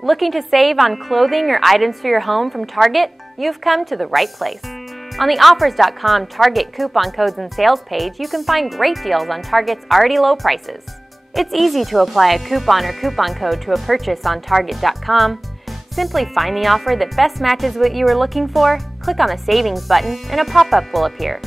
Looking to save on clothing or items for your home from Target? You've come to the right place. On the Offers.com Target coupon codes and sales page, you can find great deals on Target's already low prices. It's easy to apply a coupon or coupon code to a purchase on Target.com. Simply find the offer that best matches what you are looking for, click on the Savings button, and a pop-up will appear.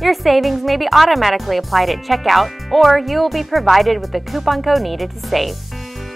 Your savings may be automatically applied at checkout, or you will be provided with the coupon code needed to save.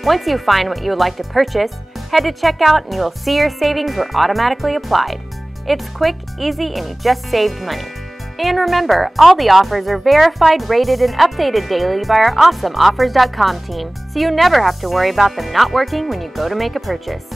Once you find what you would like to purchase, head to checkout and you will see your savings were automatically applied. It's quick, easy, and you just saved money. And remember, all the offers are verified, rated, and updated daily by our awesome Offers.com team, so you never have to worry about them not working when you go to make a purchase.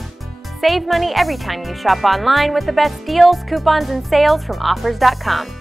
Save money every time you shop online with the best deals, coupons, and sales from Offers.com.